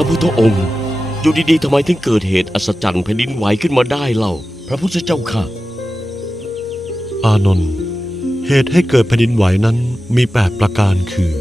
พระพุทธองค์ อยู่ดีๆทำไมถึงเกิดเหตุอัศจรรย์แผ่นดินไหวขึ้นมาได้เล่า พระพุทธเจ้าค่ะ อานนท์เหตุให้เกิดแผ่นดินไหวนั้นมีแปดประการคือ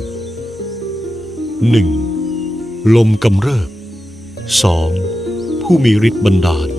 1. ลมกำเริบ 2. ผู้มีฤทธิ์บันดาล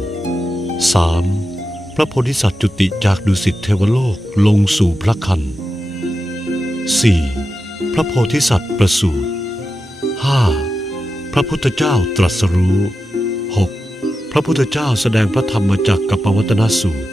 3. พระโพธิสัตว์จุติจากดุสิตเทวโลกลงสู่พระคัน 4. พระโพธิสัตว์ประสูติ 5. พระพุทธเจ้าตรัสรู้ 6. พระพุทธเจ้าแสดงพระธรรมจักกับปวัตนสูตร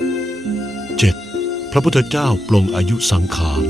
7. พระพุทธเจ้าปลงอายุสังขาร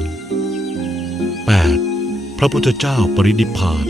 8. พระพุทธเจ้าปรินิพพาน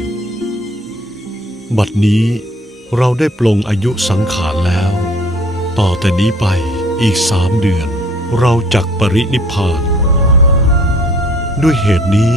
บัดนี้เราได้ปลงอายุสังขารแล้ว ต่อแต่นี้ไปอีกสามเดือน เราจักปรินิพพาน ด้วยเหตุนี้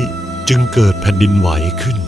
จึงเกิดแผ่นดินไหวขึ้น